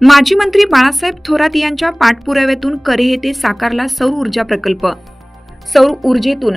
माजी मंत्री बाळासाहेब थोरात यांच्या पाठपुराव्यातून करे येथे साकारला सौर ऊर्जा प्रकल्प. सौर ऊर्जेतून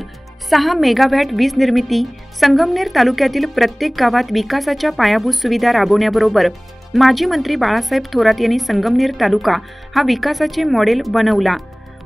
सहा मेगावॅट वीज निर्मिती संगमनेर तालुक्यातील प्रत्येक गावात विकासाच्या पायाभूत सुविधा राबवण्याबरोबर माजी मंत्री बाळासाहेब थोरात यांनी संगमनेर तालुका हा विकासाचे मॉडेल बनवला.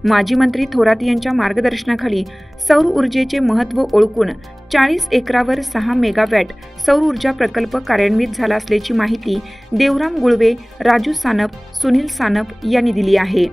माजी मंत्री थोरात यांच्या मार्गदर्शनाखाली सौर ऊर्जेचे महत्त्व ओळखून चाळीस एकरावर सहा मेगावॅट सौर ऊर्जा प्रकल्प कार्यान्वित झाला असल्याची माहिती देवराम गुळवे राजू सानप सुनील सानप यांनी दिली आहे.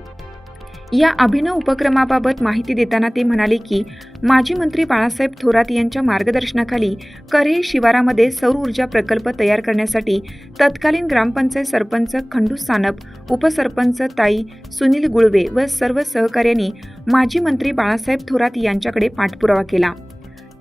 या अभिनव उपक्रमाबाबत माहिती देताना ते म्हणाले की माजी मंत्री बाळासाहेब थोरात यांच्या मार्गदर्शनाखाली करे शिवारामध्ये सौर ऊर्जा प्रकल्प तयार करण्यासाठी तत्कालीन ग्रामपंचायत सरपंच खंडू सानप उपसरपंच ताई सुनील गुळवे व सर्व सहकाऱ्यांनी माजी मंत्री बाळासाहेब थोरात यांच्याकडे पाठपुरावा केला.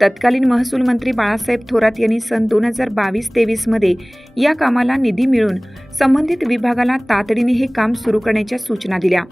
तत्कालीन महसूल मंत्री बाळासाहेब थोरात यांनी सन दोन हजार बावीस तेवीसमध्ये या कामाला निधी मिळून संबंधित विभागाला तातडीने हे काम सुरू करण्याच्या सूचना दिल्या.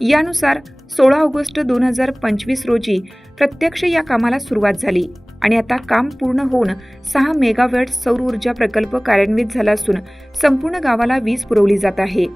यानुसार सोळा ऑगस्ट दोन हजार पंचवीस रोजी प्रत्यक्ष या कामाला सुरुवात झाली. आणि आता काम पूर्ण होऊन सहा मेगावॅट सौर ऊर्जा प्रकल्प कार्यान्वित झाला असून संपूर्ण गावाला वीज पुरवली जात आहे.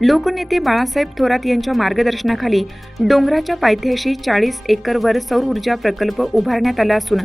लोकनेते बाळासाहेब थोरात यांच्या मार्गदर्शनाखाली डोंगराच्या पायथ्याशी चाळीस एकरवर सौर ऊर्जा प्रकल्प उभारण्यात आला असून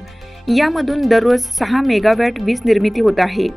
यामधून दररोज सहा मेगावॅट वीज निर्मिती होत आहे.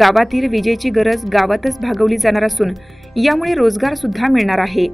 गावातील विजेची गरज गावातच भागवली जाणार असून यामुळे रोजगार सुद्धा मिळणार आहे.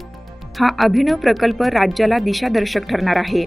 हा अभिनव प्रकल्प राज्याला दिशादर्शक ठरणार आहे.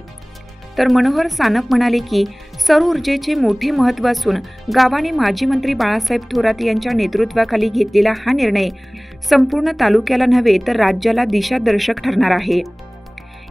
तर मनोहर सानप म्हणाले की सौर ऊर्जेचे मोठे महत्त्व असून गावाने माजी मंत्री बाळासाहेब थोरात यांच्या नेतृत्वाखाली घेतलेला हा निर्णय संपूर्ण तालुक्याला नव्हे तर राज्याला दिशादर्शक ठरणार आहे.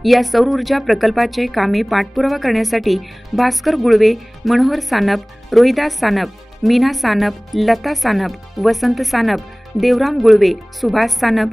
या सौर ऊर्जा प्रकल्पाचे कामे पाठपुरावा करण्यासाठी भास्कर गुळवे मनोहर सानप रोहिदास सानप मीना सानप लता सानप वसंत सानप देवराम गुळवे सुभाष सानप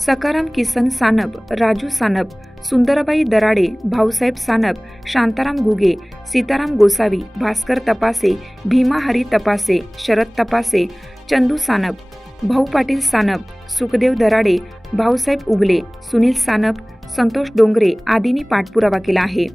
सकाराम किसन सानप राजू सानप सुंदरबाई दराडे भाऊसाहेब सानप शांताराम घुगे सीताराम गोसावी भास्कर तपासे भीमा हरी तपासे शरद तपासे चंदू सानप भाऊ पाटील सानप सुखदेव दराडे भाऊसाहेब उगले सुनील सानप संतोष डोंगरे आदींनी पाठपुरावा केला आहे.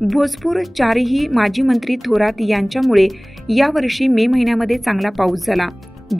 भोजपूर चारही माजी मंत्री थोरात यांच्यामुळे यावर्षी मे महिन्यामध्ये चांगला पाऊस झाला.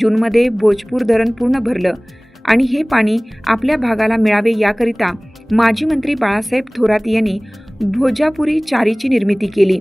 जूनमध्ये भोजपूर धरण पूर्ण भरलं. आणि हे पाणी आपल्या भागाला मिळावे याकरिता माजी मंत्री बाळासाहेब थोरात यांनी भोजापुरी चारीची निर्मिती केली.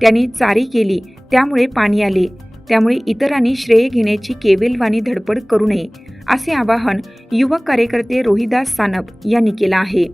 त्यांनी चारी केली त्यामुळे पाणी आले. त्यामुळे इतरांनी श्रेय घेण्याची केवेलवाणी धडपड करू नये असे आवाहन युवक कार्यकर्ते रोहिदास सानप यांनी केलं आहे.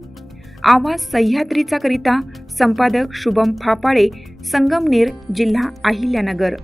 आवाज सह्याद्रीचा करिता संपादक शुभम फापाळे संगमनेर जिल्हा अहिल्यानगर.